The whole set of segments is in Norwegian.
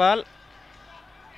Vel.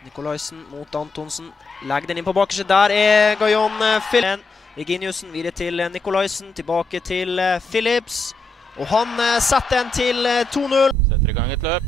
Nikolaisen mot Antonsen. Legger den inn på bakerste. Der er Gajon Philip. Reginiussen videre til eh, Nikolaisen. Tilbake til Philips Phillips. Og han eh, setter en til eh, 2-0. Setter i gang et løp.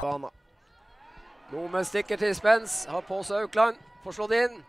Bana. Nordmenn stikker til Spens, har på seg Aukland, får slått inn.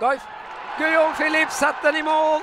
Guy Guillaume Phillips setter den i mål!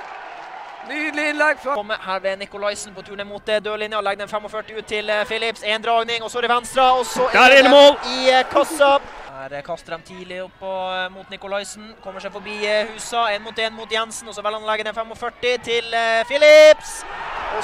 Nydelig innlegg fra Kommer her ved Nikolaisen på tur ned mot eh, dørlinja. Legger den 45 ut til Philips. Én En dragning, og så er det venstre. Og så er det mål! i eh, kassa. Her eh, kaster de tidlig opp eh, mot Nikolaisen. Kommer seg forbi eh, Husa. En mot en mot Jensen. Og så velger han å legge den 45 til Philips.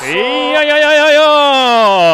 Ja, ja, ja, ja, ja!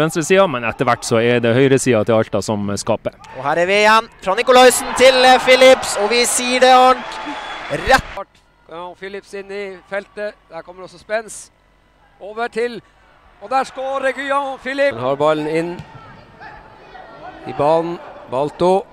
Venstresida, men etter hvert så er det høyresida til Alta som skaper. Og her er vi igjen. Fra Nikolaisen til Philips, Og vi sier det, Arnt. Rett Guillaume Phillips inn i feltet. Der kommer også Spens. Over til Og der skårer Guillaume Phillips. Han har ballen inn i banen. Balto.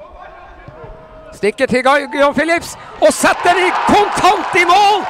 Stikker til Guillaume Phillips og setter i kontant i mål!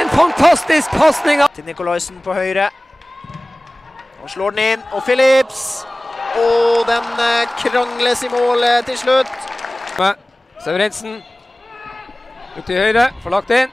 En fantastisk pasning til Nicolaisen på høyre. Han slår den inn, og Phillips. Og den eh, krangles i mål til slutt. Severinsen. Ut til høyre, får lagt inn.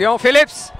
Guillaume Phillips.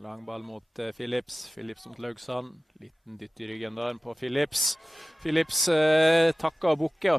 Lang ball mot eh, Phillips. Phillips mot Laugsand. Liten dytt i ryggen der på Phillips. Phillips eh, takker og bukker,